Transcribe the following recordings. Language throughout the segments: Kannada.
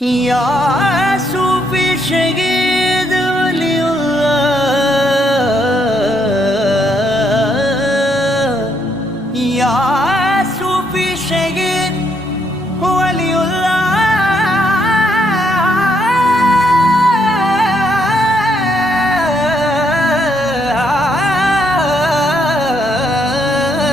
يا صوفي شهيد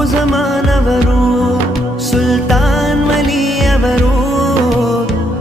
ಕುತ್ತುಬು ಜಮಾನವರು, ಸುಲ್ತಾನ್ ಮಲಿಯವರು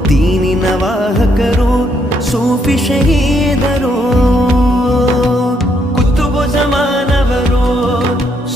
ದೀನಿನ ವಾಹಕರು ಸೂಫಿ ಶಹೀದರು.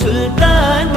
ಸುಲ್ತಾನ್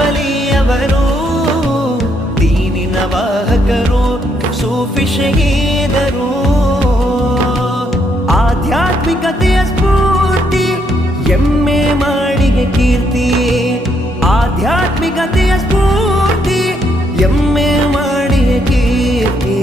ಸೂಫಿ ಶಹೀದರು. ಆಧ್ಯಾತ್ಮಿಕತೆಯ ಸ್ಫೂರ್ತಿ, ಎಮ್ಮೆ ಮಾಡಿಗೆ ಕೀರ್ತಿ ಆಧ್ಯಾತ್ಮಿಕತೆಯ ಸ್ಫೂರ್ತಿ ಎಮ್ಮೆ ಮಾಡಿಗೆ ಕೀರ್ತಿ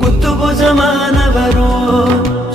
ಕುತ್ತುಬು ಜಮಾನವರು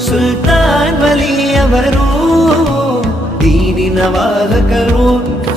ಸುಲ್ತಾನ್ ಬಲಿಯವರು ದೀನಿನ ವಾಹಕರು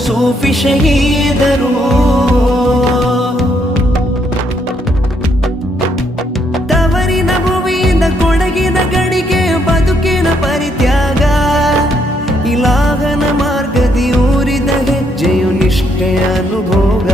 ಸೂಫಿ ಶಹೀದರು. ನಿಷ್ಠೆಯ ಅನುಭೋಗ.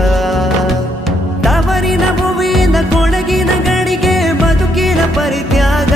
ತವರಿನ ಭೂಮಿಯಿಂದ ಕೊಡಗಿನ ಗಡಿಗೆ ಬದುಕಿನ ಪರಿತ್ಯಾಗ.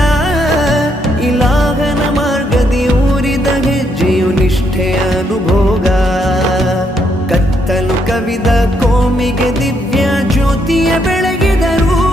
ಇಲಾಗನ ಮಾರ್ಗದಿ ಊರಿದ ಹೆಜ್ಜೆಯು ನಿಷ್ಠೆಯ ಅನುಭೋಗ. ಕತ್ತಲು ಕವಿದ ಕೋಮಿಗೆ ದಿವ್ಯ ಜ್ಯೋತಿಯ ಬೆಳಗಿದರು.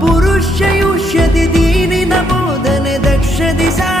ಪುರುಷಯುಷ್ಯದಿ ದೀನಿನ ಬೋಧನೆ ದಕ್ಷದಿ ಸಾರಿದರು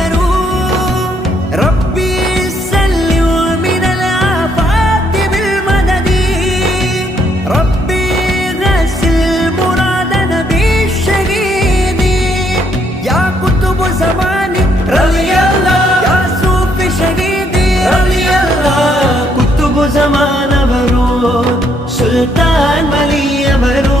ಸುಲ್ತಾನ್ ಮಲಿಯವರು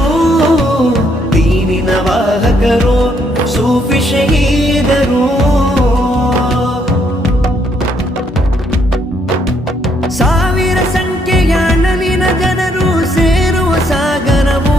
ದೀನಿನ ವಾಹಕರು, ಸೂಫಿ ಶಹೀದರು. ಸಾವಿರ ಸಂಖ್ಯೆಯ ನಲಿನ ಜನರು ಸೇರುವ ಸಾಗರವು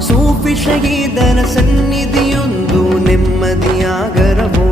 ಸೂಫಿ ಶಹೀದರ ಸನ್ನಿಧಿಯೊಂದು ನೆಮ್ಮದಿಯಾಗರವು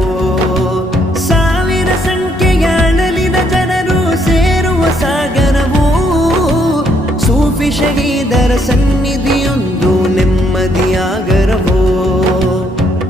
ಶಹೀದರ ಸನ್ನಿಧಿಯೊಂದು ನೆಮ್ಮದಿಯಾಗರವೋ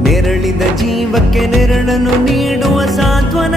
ನೆರಳಿದ ಜೀವಕ್ಕೆ ನೆರಳನ್ನು ನೀಡುವ ಸಾಂತ್ವನ